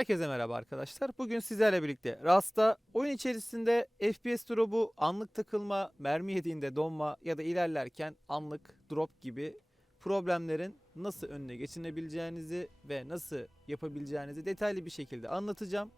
Herkese merhaba arkadaşlar. Bugün sizlerle birlikte Rust'ta oyun içerisinde FPS drop'u anlık takılma, mermi yediğinde donma ya da ilerlerken anlık drop gibi problemlerin nasıl önüne geçinebileceğinizi ve nasıl yapabileceğinizi detaylı bir şekilde anlatacağım.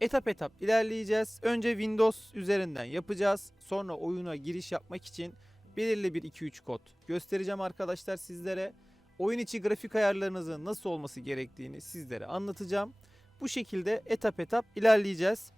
Etap etap ilerleyeceğiz. Önce Windows üzerinden yapacağız. Sonra oyuna giriş yapmak için belirli bir 2-3 kod göstereceğim arkadaşlar sizlere. Oyun içi grafik ayarlarınızın nasıl olması gerektiğini sizlere anlatacağım. Bu şekilde etap etap ilerleyeceğiz.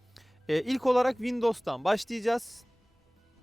Ee, ilk olarak Windows'tan başlayacağız.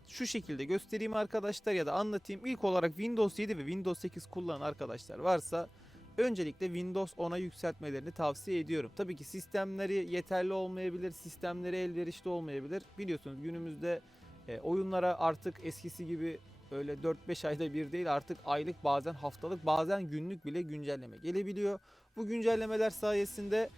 Şu şekilde göstereyim arkadaşlar ya da anlatayım. İlk olarak Windows 7 ve Windows 8 kullanan arkadaşlar varsa öncelikle Windows 10'a yükseltmelerini tavsiye ediyorum. Tabii ki sistemleri yeterli olmayabilir, sistemleri elverişli olmayabilir. Biliyorsunuz günümüzde e, oyunlara artık eskisi gibi öyle 4-5 ayda bir değil artık aylık bazen haftalık bazen günlük bile güncelleme gelebiliyor. Bu güncellemeler sayesinde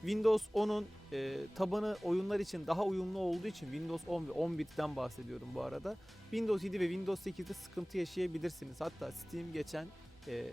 Windows 10'un e, tabanı oyunlar için daha uyumlu olduğu için Windows 10 ve 11'den bahsediyorum bu arada. Windows 7 ve Windows 8'de sıkıntı yaşayabilirsiniz. Hatta Steam geçen e,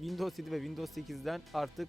Windows 7 ve Windows 8'den artık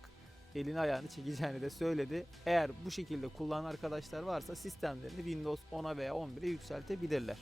elini ayağını çekeceğini de söyledi. Eğer bu şekilde kullanan arkadaşlar varsa sistemlerini Windows 10'a veya 11'e yükseltebilirler.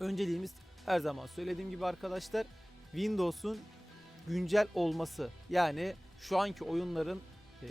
Önceliğimiz her zaman söylediğim gibi arkadaşlar Windows'un güncel olması. Yani şu anki oyunların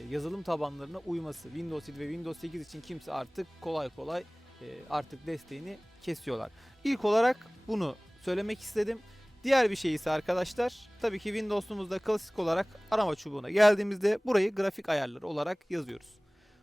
yazılım tabanlarına uyması. Windows 7 ve Windows 8 için kimse artık kolay kolay e, artık desteğini kesiyorlar. İlk olarak bunu söylemek istedim. Diğer bir şey ise arkadaşlar tabii ki Windows'umuzda klasik olarak arama çubuğuna geldiğimizde burayı grafik ayarları olarak yazıyoruz.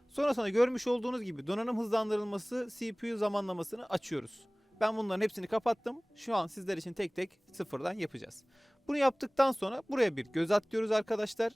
Sonrasında görmüş olduğunuz gibi donanım hızlandırılması CPU zamanlamasını açıyoruz. Ben bunların hepsini kapattım. Şu an sizler için tek tek sıfırdan yapacağız. Bunu yaptıktan sonra buraya bir göz at diyoruz arkadaşlar.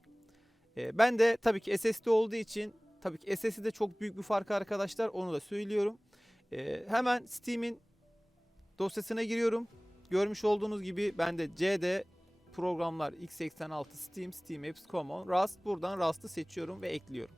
Ee, ben de tabii ki SSD olduğu için tabii ki SSD'de çok büyük bir fark arkadaşlar onu da söylüyorum. Ee, hemen Steam'in dosyasına giriyorum. Görmüş olduğunuz gibi ben de CD programlar x86 Steam, Steam Apps Common, Rust buradan Rust'ı seçiyorum ve ekliyorum.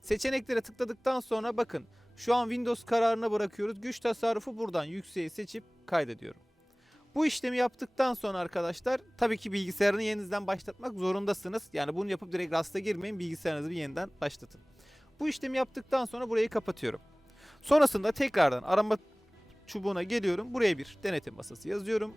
Seçeneklere tıkladıktan sonra bakın şu an Windows kararına bırakıyoruz. Güç tasarrufu buradan yükseği seçip kaydediyorum. Bu işlemi yaptıktan sonra arkadaşlar tabii ki bilgisayarını yeniden başlatmak zorundasınız. Yani bunu yapıp direkt Rust'a girmeyin bilgisayarınızı bir yeniden başlatın. Bu işlemi yaptıktan sonra burayı kapatıyorum. Sonrasında tekrardan arama çubuğuna geliyorum. Buraya bir denetim masası yazıyorum.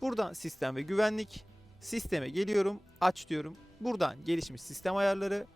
Buradan sistem ve güvenlik. Sisteme geliyorum. Aç diyorum. Buradan gelişmiş sistem ayarları.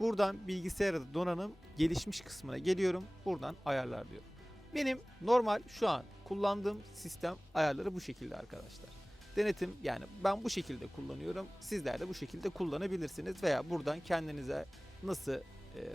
Buradan bilgisayarda donanım gelişmiş kısmına geliyorum. Buradan ayarlar diyorum. Benim normal şu an kullandığım sistem ayarları bu şekilde arkadaşlar. Denetim yani ben bu şekilde kullanıyorum. Sizler de bu şekilde kullanabilirsiniz veya buradan kendinize nasıl e,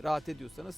rahat ediyorsanız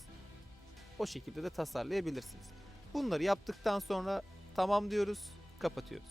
o şekilde de tasarlayabilirsiniz. Bunları yaptıktan sonra tamam diyoruz, kapatıyoruz.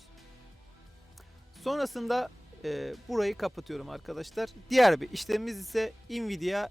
Sonrasında e, burayı kapatıyorum arkadaşlar. Diğer bir işlemimiz ise Nvidia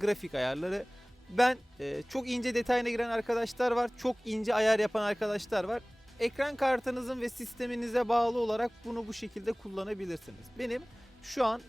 grafik ayarları. Ben e, çok ince detayına giren arkadaşlar var. Çok ince ayar yapan arkadaşlar var. Ekran kartınızın ve sisteminize bağlı olarak bunu bu şekilde kullanabilirsiniz. Benim şu an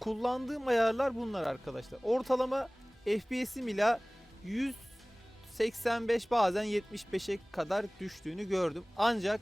kullandığım ayarlar bunlar arkadaşlar. Ortalama FPS'im ile 185 bazen 75'e kadar düştüğünü gördüm. Ancak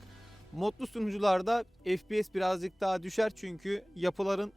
modlu sunucularda FPS birazcık daha düşer çünkü yapıların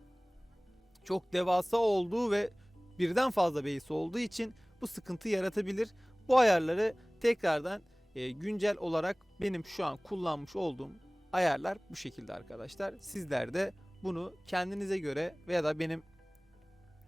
çok devasa olduğu ve birden fazla base olduğu için bu sıkıntı yaratabilir. Bu ayarları tekrardan e, güncel olarak benim şu an kullanmış olduğum ayarlar bu şekilde arkadaşlar. Sizler de bunu kendinize göre veya da benim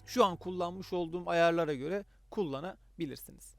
şu an kullanmış olduğum ayarlara göre kullanabilirsiniz.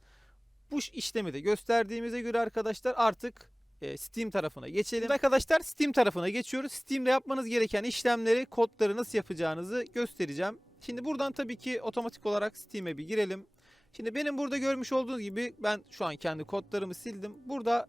Bu işlemi de gösterdiğimize göre arkadaşlar artık e, Steam tarafına geçelim. Arkadaşlar Steam tarafına geçiyoruz. Steam'de yapmanız gereken işlemleri, kodları nasıl yapacağınızı göstereceğim. Şimdi buradan tabii ki otomatik olarak Steam'e bir girelim. Şimdi benim burada görmüş olduğunuz gibi ben şu an kendi kodlarımı sildim. Burada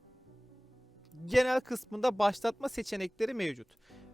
genel kısmında başlatma seçenekleri mevcut.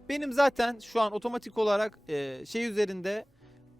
Benim zaten şu an otomatik olarak e, şey üzerinde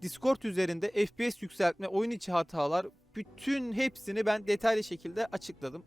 Discord üzerinde FPS yükseltme, oyun içi hatalar bütün hepsini ben detaylı şekilde açıkladım.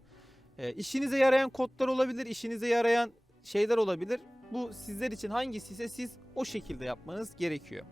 E, işinize yarayan kodlar olabilir, işinize yarayan şeyler olabilir. Bu sizler için hangisi ise siz o şekilde yapmanız gerekiyor.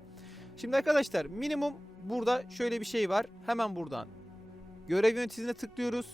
Şimdi arkadaşlar minimum burada şöyle bir şey var. Hemen buradan görev yöneticisine tıklıyoruz.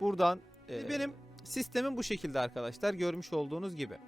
Buradan e, benim sistemim bu şekilde arkadaşlar görmüş olduğunuz gibi.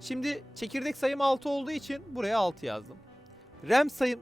Şimdi çekirdek sayım 6 olduğu için buraya 6 yazdım. RAM sayım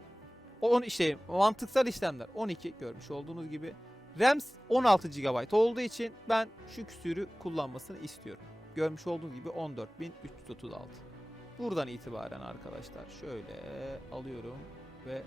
On işte mantıksal işlemler 12 görmüş olduğunuz gibi. RAM 16 GB olduğu için ben şu küsürü kullanmasını istiyorum. Görmüş olduğunuz gibi 14336. Buradan itibaren arkadaşlar şöyle alıyorum ve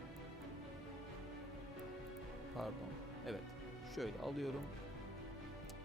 pardon evet şöyle alıyorum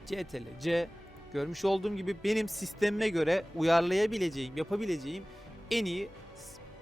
CTRL C görmüş olduğum gibi benim sistemime göre uyarlayabileceğim yapabileceğim en iyi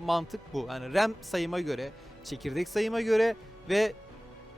mantık bu. Yani RAM sayıma göre çekirdek sayıma göre ve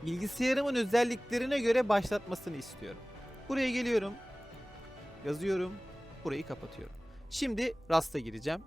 bilgisayarımın özelliklerine göre başlatmasını istiyorum. Buraya geliyorum yazıyorum burayı kapatıyorum. Şimdi Rust'a gireceğim.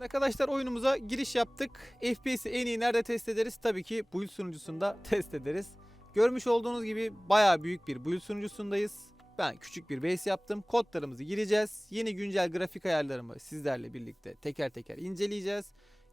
Arkadaşlar oyunumuza giriş yaptık. FPS'i en iyi nerede test ederiz? Tabii ki build sunucusunda test ederiz. Görmüş olduğunuz gibi bayağı büyük bir build sunucusundayız. Ben küçük bir base yaptım. Kodlarımızı gireceğiz. Yeni güncel grafik ayarlarımı sizlerle birlikte teker teker inceleyeceğiz.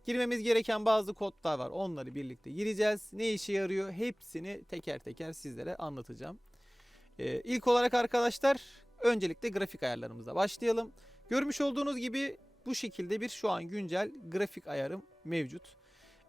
Girmemiz gereken bazı kodlar var. Onları birlikte gireceğiz. Ne işe yarıyor? Hepsini teker teker sizlere anlatacağım. Ee, ilk olarak arkadaşlar öncelikle grafik ayarlarımıza başlayalım. Görmüş olduğunuz gibi bu şekilde bir şu an güncel grafik ayarım mevcut.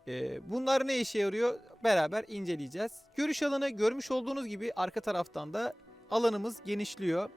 Ee, bunlar ne işe yarıyor beraber inceleyeceğiz. Görüş alanı görmüş olduğunuz gibi arka taraftan da alanımız genişliyor.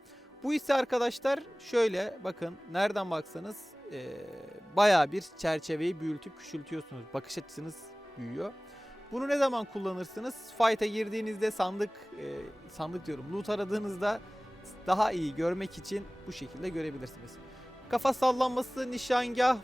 Bu ise arkadaşlar şöyle bakın nereden baksanız e, bayağı bir çerçeveyi büyütüp küçültüyorsunuz. Bakış açınız büyüyor. Bunu ne zaman kullanırsınız? Fight'a girdiğinizde sandık e, sandık diyorum loot aradığınızda daha iyi görmek için bu şekilde görebilirsiniz. Kafa sallanması, nişangah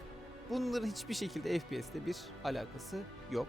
bunların hiçbir şekilde FPS'te bir alakası yok.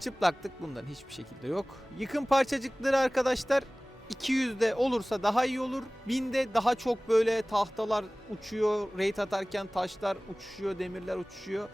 Çıplaklık bunların hiçbir şekilde yok. Yıkım parçacıkları arkadaşlar 200'de olursa daha iyi olur. 1000'de daha çok böyle tahtalar uçuyor. Raid atarken taşlar uçuşuyor, demirler uçuşuyor.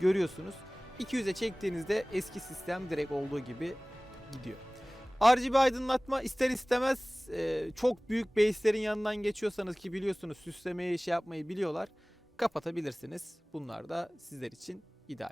Görüyorsunuz. 200'e çektiğinizde eski sistem direkt olduğu gibi gidiyor. RGB aydınlatma ister istemez çok büyük base'lerin yanından geçiyorsanız ki biliyorsunuz süslemeyi şey yapmayı biliyorlar. Kapatabilirsiniz. Bunlar da sizler için ideal.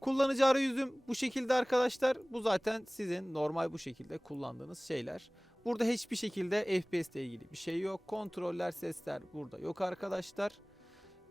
Kullanıcı arayüzüm bu şekilde arkadaşlar. Bu zaten sizin normal bu şekilde kullandığınız şeyler. Burada hiçbir şekilde FPS ile ilgili bir şey yok. Kontroller, sesler burada yok arkadaşlar.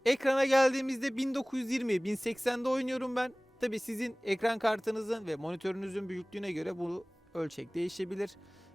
Ekrana geldiğimizde 1920, 1080'de oynuyorum ben. Tabi sizin ekran kartınızın ve monitörünüzün büyüklüğüne göre bu ölçek değişebilir.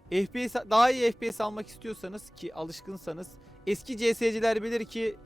FPS daha iyi FPS almak istiyorsanız ki alışkınsanız eski CS'ciler bilir ki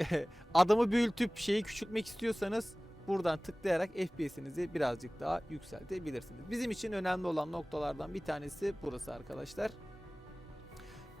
adamı büyütüp şeyi küçültmek istiyorsanız buradan tıklayarak FPS'inizi birazcık daha yükseltebilirsiniz. Bizim için önemli olan noktalardan bir tanesi burası arkadaşlar.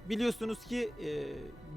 Biliyorsunuz ki e,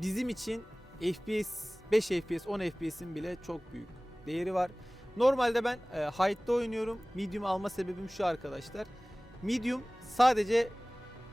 bizim için FPS 5 FPS 10 FPS'in bile çok büyük değeri var. Normalde ben e, High'da oynuyorum. Medium alma sebebim şu arkadaşlar. Medium sadece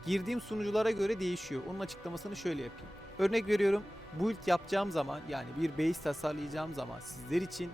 girdiğim sunuculara göre değişiyor. Onun açıklamasını şöyle yapayım. Örnek veriyorum. Build yapacağım zaman yani bir base tasarlayacağım zaman sizler için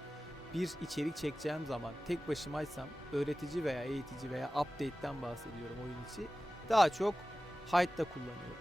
bir içerik çekeceğim zaman tek başımaysam öğretici veya eğitici veya update'ten bahsediyorum oyun içi. Daha çok Hide'da kullanıyorum.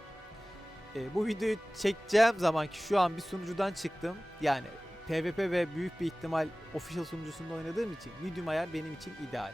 E, bu videoyu çekeceğim zaman ki şu an bir sunucudan çıktım. Yani PvP ve büyük bir ihtimal official sunucusunda oynadığım için medium ayar benim için ideal.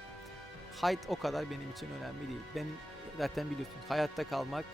Hide o kadar benim için önemli değil. Ben zaten biliyorsunuz hayatta kalmak,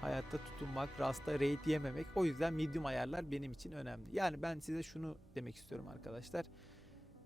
hayatta tutunmak, rasta raid yememek. O yüzden medium ayarlar benim için önemli. Yani ben size şunu demek istiyorum arkadaşlar.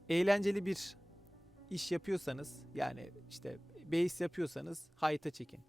Eğlenceli bir iş yapıyorsanız yani işte base yapıyorsanız hide'a çekin.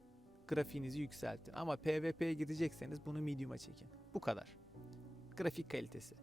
Grafiğinizi yükseltin. Ama PvP'ye gidecekseniz bunu medium'a çekin. Bu kadar. Grafik kalitesi.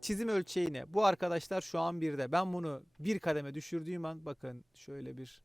Çizim ölçeği ne? Bu arkadaşlar şu an birde. Ben bunu bir kademe düşürdüğüm an bakın şöyle bir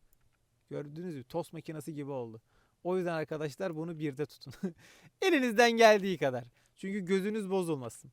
gördüğünüz gibi tost makinesi gibi oldu. O yüzden arkadaşlar bunu birde tutun. Elinizden geldiği kadar. Çünkü gözünüz bozulmasın.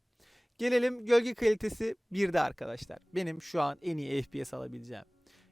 Gelelim gölge kalitesi birde arkadaşlar. Benim şu an en iyi FPS alabileceğim.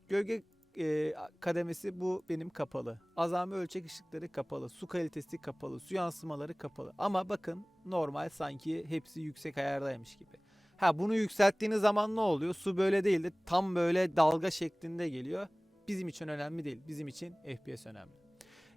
Gölge e, kademesi bu benim kapalı. Azami ölçek ışıkları kapalı. Su kalitesi kapalı. Su yansımaları kapalı. Ama bakın normal sanki hepsi yüksek ayardaymış gibi. Ha bunu yükselttiğiniz zaman ne oluyor? Su böyle değil de tam böyle dalga şeklinde geliyor. Bizim için önemli değil. Bizim için FPS önemli.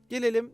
Gelelim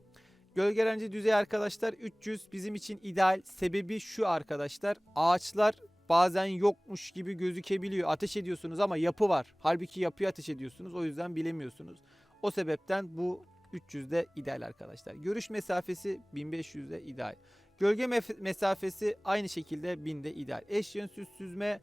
gölgelenci düzey arkadaşlar 300 bizim için ideal. Sebebi şu arkadaşlar. Ağaçlar bazen yokmuş gibi gözükebiliyor. Ateş ediyorsunuz ama yapı var. Halbuki yapıya ateş ediyorsunuz. O yüzden bilemiyorsunuz. O sebepten bu 300'de ideal arkadaşlar. Görüş mesafesi 1500'de ideal. Gölge mesafesi aynı şekilde 1000'de ideal. Eş yönsüz süzme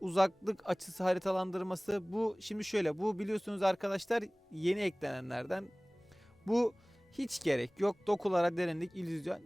uzaklık açısı haritalandırması bu şimdi şöyle bu biliyorsunuz arkadaşlar yeni eklenenlerden. Bu hiç gerek yok. Dokulara derinlik, illüzyon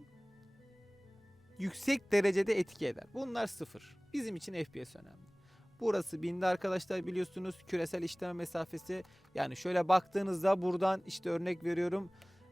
yüksek derecede etki eder. Bunlar sıfır. Bizim için FPS önemli. Burası binde arkadaşlar biliyorsunuz küresel işleme mesafesi. Yani şöyle baktığınızda buradan işte örnek veriyorum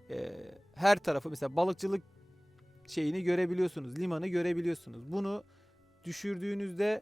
eee, her tarafı mesela balıkçılık şeyini görebiliyorsunuz. Limanı görebiliyorsunuz. Bunu düşürdüğünüzde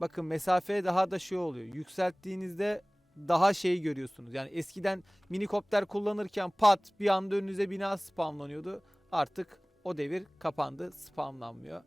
bakın mesafe daha da şey oluyor. Yükselttiğinizde daha şey görüyorsunuz. Yani eskiden minikopter kullanırken pat bir anda önünüze bina spamlanıyordu. Artık o devir kapandı. Spamlanmıyor.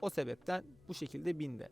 O sebepten bu şekilde binde.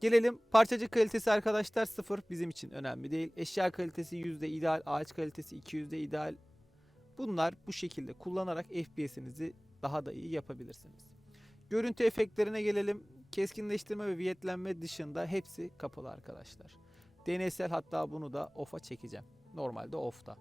Gelelim parçacık kalitesi arkadaşlar sıfır bizim için önemli değil. Eşya kalitesi yüzde ideal, ağaç kalitesi 200'de ideal. Bunlar bu şekilde kullanarak FPS'inizi daha da iyi yapabilirsiniz. Görüntü efektlerine gelelim. Keskinleştirme ve viyetlenme dışında hepsi kapalı arkadaşlar. Deneysel hatta bunu da off'a çekeceğim. Normalde off'ta.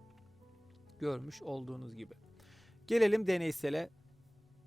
Görmüş olduğunuz gibi. Gelelim deneysele.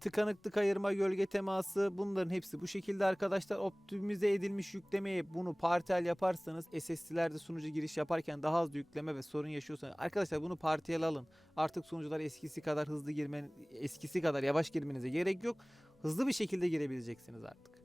Tıkanıklık ayırma, gölge teması bunların hepsi bu şekilde arkadaşlar. Optimize edilmiş yüklemeyi bunu partel yaparsanız SSD'lerde sunucu giriş yaparken daha hızlı yükleme ve sorun yaşıyorsanız arkadaşlar bunu partiyel alın. Artık sunucular eskisi kadar hızlı girmen eskisi kadar yavaş girmenize gerek yok. Hızlı bir şekilde girebileceksiniz artık.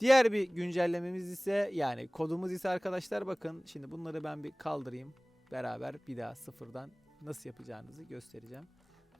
Diğer bir güncellememiz ise yani kodumuz ise arkadaşlar bakın şimdi bunları ben bir kaldırayım. Beraber bir daha sıfırdan nasıl yapacağınızı göstereceğim.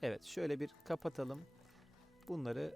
Evet şöyle bir kapatalım. Bunları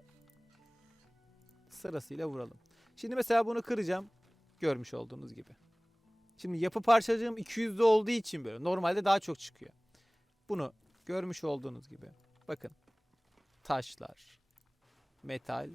sırasıyla vuralım. Şimdi mesela bunu kıracağım. Görmüş olduğunuz gibi. Şimdi yapı parçacığım 200'de olduğu için böyle. Normalde daha çok çıkıyor. Bunu görmüş olduğunuz gibi. Bakın. Taşlar, metal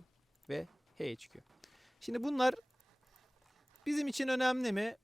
ve HQ. Şimdi bunlar bizim için önemli mi?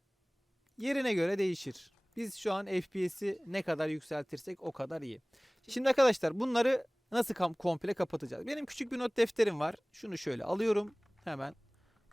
Yerine göre değişir. Biz şu an FPS'i ne kadar yükseltirsek o kadar iyi. Şimdi arkadaşlar bunları nasıl komple kapatacağız? Benim küçük bir not defterim var. Şunu şöyle alıyorum. Hemen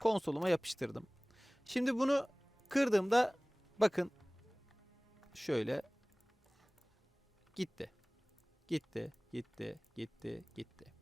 konsoluma yapıştırdım. Şimdi bunu kırdığımda bakın şöyle gitti. Gitti, gitti, gitti, gitti.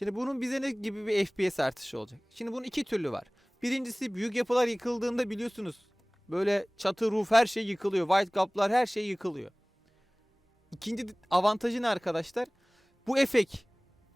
Şimdi bunun bize ne gibi bir FPS artışı olacak? Şimdi bunun iki türlü var. Birincisi büyük yapılar yıkıldığında biliyorsunuz böyle çatı, roof her şey yıkılıyor. White gaplar her şey yıkılıyor. İkinci avantajı ne arkadaşlar? Bu efekt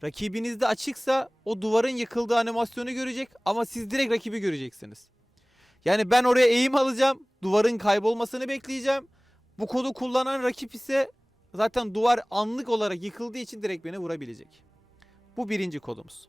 rakibinizde açıksa o duvarın yıkıldığı animasyonu görecek ama siz direkt rakibi göreceksiniz. Yani ben oraya eğim alacağım. Duvarın kaybolmasını bekleyeceğim. Bu kodu kullanan rakip ise zaten duvar anlık olarak yıkıldığı için direkt beni vurabilecek. Bu birinci kodumuz.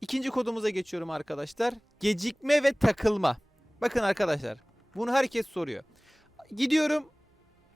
İkinci kodumuza geçiyorum arkadaşlar. Gecikme ve takılma. Bakın arkadaşlar. Bunu herkes soruyor. Gidiyorum.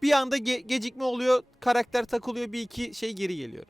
Bir anda ge- gecikme oluyor. Karakter takılıyor. Bir iki şey geri geliyor.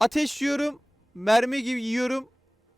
Ateş yiyorum. Mermi gibi yiyorum.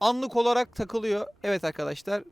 Anlık olarak takılıyor. Evet arkadaşlar.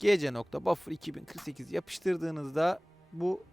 gc.buffer 2048 yapıştırdığınızda bu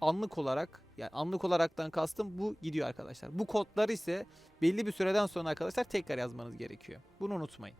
anlık olarak yani anlık olaraktan kastım bu gidiyor arkadaşlar. Bu kodlar ise belli bir süreden sonra arkadaşlar tekrar yazmanız gerekiyor. Bunu unutmayın.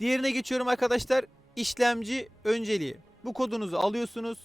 Diğerine geçiyorum arkadaşlar. İşlemci önceliği. Bu kodunuzu alıyorsunuz.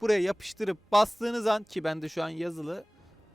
Buraya yapıştırıp bastığınız an ki bende şu an yazılı.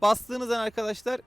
Bastığınız an arkadaşlar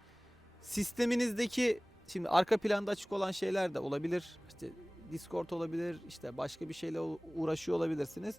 sisteminizdeki şimdi arka planda açık olan şeyler de olabilir. İşte Discord olabilir, işte başka bir şeyle uğraşıyor olabilirsiniz.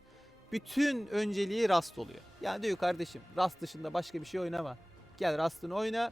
Bütün önceliği Rust oluyor. Yani diyor kardeşim Rust dışında başka bir şey oynama. Gel Rust'ını oyna.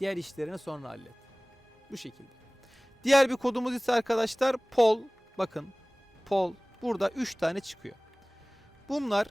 Diğer işlerini sonra hallet. Bu şekilde. Diğer bir kodumuz ise arkadaşlar Pol. Bakın Pol. Burada 3 tane çıkıyor. Bunlar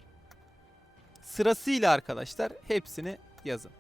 sırasıyla arkadaşlar hepsini yazın.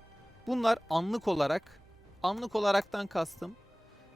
Bunlar anlık olarak anlık olaraktan kastım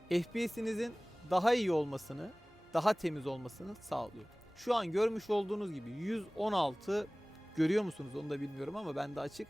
FPS'inizin daha iyi olmasını, daha temiz olmasını sağlıyor. Şu an görmüş olduğunuz gibi 116 görüyor musunuz onu da bilmiyorum ama ben de açık.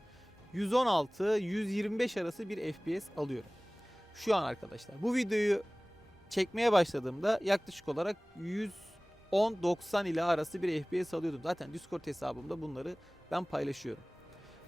116-125 arası bir FPS alıyorum. Şu an arkadaşlar. Bu videoyu çekmeye başladığımda yaklaşık olarak 110-90 ile arası bir FPS alıyordum. Zaten Discord hesabımda bunları ben paylaşıyorum.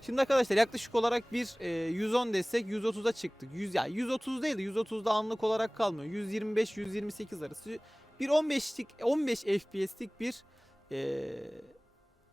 Şimdi arkadaşlar yaklaşık olarak bir e, 110 desek 130'a çıktık. 100 yani 130 değil de 130'da anlık olarak kalmıyor. 125-128 arası bir 15'lik 15 FPS'lik bir e,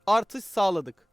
artış sağladık.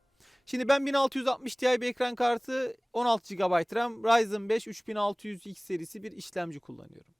Şimdi ben 1660 Ti bir ekran kartı 16 GB RAM Ryzen 5 3600X serisi bir işlemci kullanıyorum.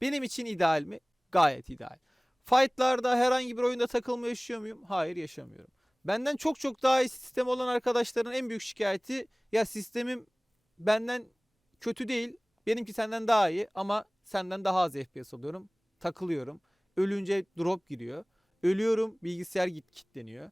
Benim için ideal mi? Gayet ideal. Fight'larda herhangi bir oyunda takılma yaşıyor muyum? Hayır yaşamıyorum. Benden çok çok daha iyi sistem olan arkadaşların en büyük şikayeti ya sistemim benden kötü değil. Benimki senden daha iyi ama senden daha az FPS alıyorum. Takılıyorum. Ölünce drop giriyor. Ölüyorum bilgisayar git kilitleniyor.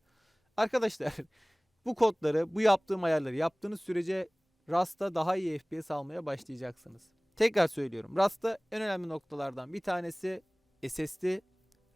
Arkadaşlar bu kodları, bu yaptığım ayarları yaptığınız sürece Rust'ta daha iyi FPS almaya başlayacaksınız. Tekrar söylüyorum. Rust'ta en önemli noktalardan bir tanesi SSD,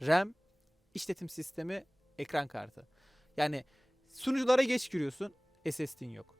RAM, işletim sistemi, ekran kartı. Yani sunuculara geç giriyorsun, SSD'in yok.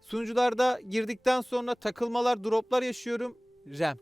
Sunucularda girdikten sonra takılmalar, droplar yaşıyorum, RAM.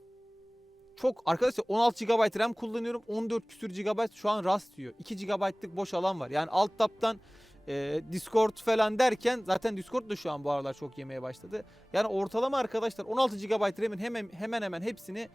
Çok arkadaşlar 16 GB RAM kullanıyorum. 14 küsür GB şu an Rust diyor. 2 GB'lık boş alan var. Yani alt tab'tan e, Discord falan derken zaten Discord da şu an bu aralar çok yemeye başladı. Yani ortalama arkadaşlar 16 GB RAM'in hemen hemen hemen hepsini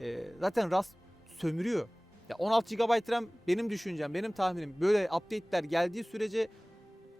e, zaten Rust sömürüyor. Ya 16 GB RAM benim düşüncem, benim tahminim böyle update'ler geldiği sürece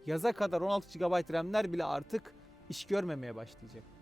yaza kadar 16 GB RAM'ler bile artık iş görmemeye başlayacak.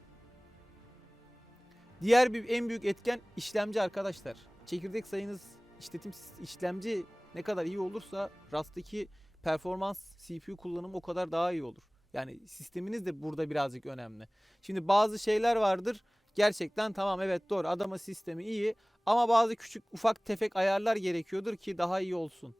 Diğer bir en büyük etken işlemci arkadaşlar. Çekirdek sayınız işletim işlemci ne kadar iyi olursa Rust'taki performans CPU kullanımı o kadar daha iyi olur. Yani sisteminiz de burada birazcık önemli. Şimdi bazı şeyler vardır. Gerçekten tamam evet doğru adama sistemi iyi ama bazı küçük ufak tefek ayarlar gerekiyordur ki daha iyi olsun.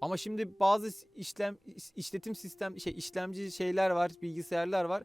Ama şimdi bazı işlem iş- işletim sistem şey işlemci şeyler var, bilgisayarlar var.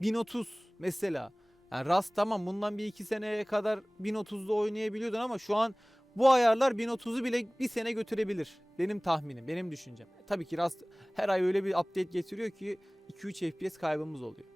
1030 mesela. Yani Rust tamam bundan bir iki seneye kadar 1030'da oynayabiliyordun ama şu an bu ayarlar 1030'u bile bir sene götürebilir. Benim tahminim, benim düşüncem. Tabii ki Rust her ay öyle bir update getiriyor ki 2-3 FPS kaybımız oluyor.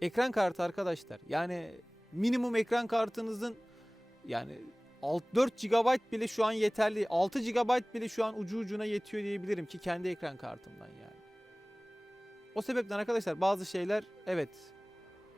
Ekran kartı arkadaşlar. Yani minimum ekran kartınızın yani alt 4 GB bile şu an yeterli. 6 GB bile şu an ucu ucuna yetiyor diyebilirim ki kendi ekran kartımdan yani. O sebepten arkadaşlar bazı şeyler evet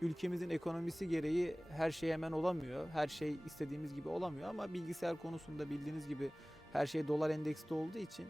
ülkemizin ekonomisi gereği her şey hemen olamıyor. Her şey istediğimiz gibi olamıyor ama bilgisayar konusunda bildiğiniz gibi her şey dolar endeksli olduğu için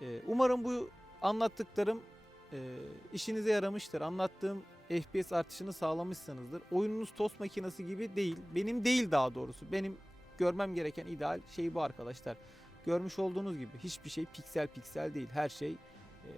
e, umarım bu anlattıklarım e, işinize yaramıştır. Anlattığım FPS artışını sağlamışsınızdır. Oyununuz tost makinesi gibi değil. Benim değil daha doğrusu. Benim görmem gereken ideal şey bu arkadaşlar. Görmüş olduğunuz gibi hiçbir şey piksel piksel değil. Her şey e,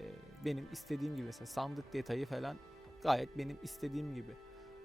benim istediğim gibi. Mesela sandık detayı falan gayet benim istediğim gibi.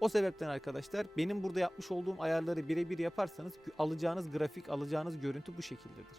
O sebepten arkadaşlar benim burada yapmış olduğum ayarları birebir yaparsanız alacağınız grafik, alacağınız görüntü bu şekildedir.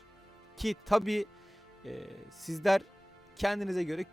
Ki tabi sizler kendinize göre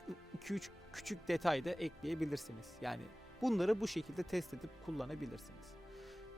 2-3 küçük detay da ekleyebilirsiniz. Yani bunları bu şekilde test edip kullanabilirsiniz.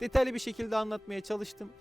Detaylı bir şekilde anlatmaya çalıştım.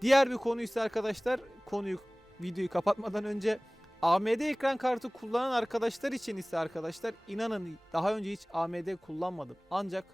Diğer bir konu ise arkadaşlar konuyu videoyu kapatmadan önce AMD ekran kartı kullanan arkadaşlar için ise arkadaşlar inanın daha önce hiç AMD kullanmadım. Ancak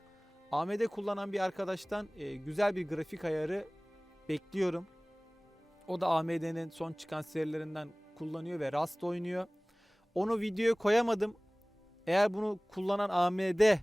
AMD kullanan bir arkadaştan e, güzel bir grafik ayarı bekliyorum. O da AMD'nin son çıkan serilerinden kullanıyor ve Rust oynuyor. Onu videoya koyamadım. Eğer bunu kullanan AMD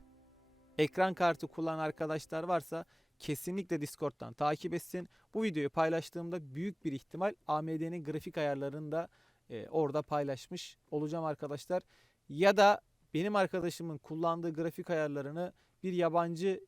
ekran kartı kullanan arkadaşlar varsa kesinlikle Discord'dan takip etsin. Bu videoyu paylaştığımda büyük bir ihtimal AMD'nin grafik ayarlarını da e, orada paylaşmış olacağım arkadaşlar. Ya da benim arkadaşımın kullandığı grafik ayarlarını bir yabancı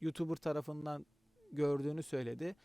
YouTuber tarafından gördüğünü söyledi.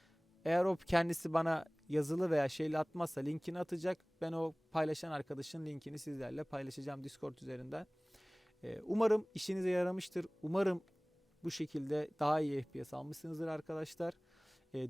Eğer o kendisi bana yazılı veya şeyle atmazsa linkini atacak. Ben o paylaşan arkadaşın linkini sizlerle paylaşacağım Discord üzerinden. Ee, umarım işinize yaramıştır. Umarım bu şekilde daha iyi FPS almışsınızdır arkadaşlar. Ee,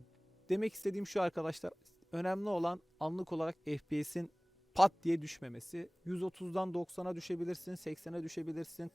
demek istediğim şu arkadaşlar. Önemli olan anlık olarak FPS'in pat diye düşmemesi. 130'dan 90'a düşebilirsin, 80'e düşebilirsin.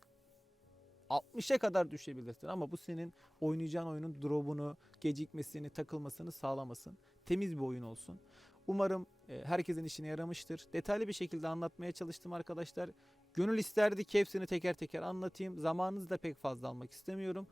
60'a kadar düşebilirsin ama bu senin oynayacağın oyunun drop'unu, gecikmesini, takılmasını sağlamasın. Temiz bir oyun olsun. Umarım e, herkesin işine yaramıştır. Detaylı bir şekilde anlatmaya çalıştım arkadaşlar. Gönül isterdi ki hepsini teker teker anlatayım. Zamanınızı da pek fazla almak istemiyorum.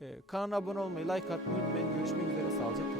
E, kanala abone olmayı, like atmayı unutmayın. Görüşmek üzere. Sağlıcakla.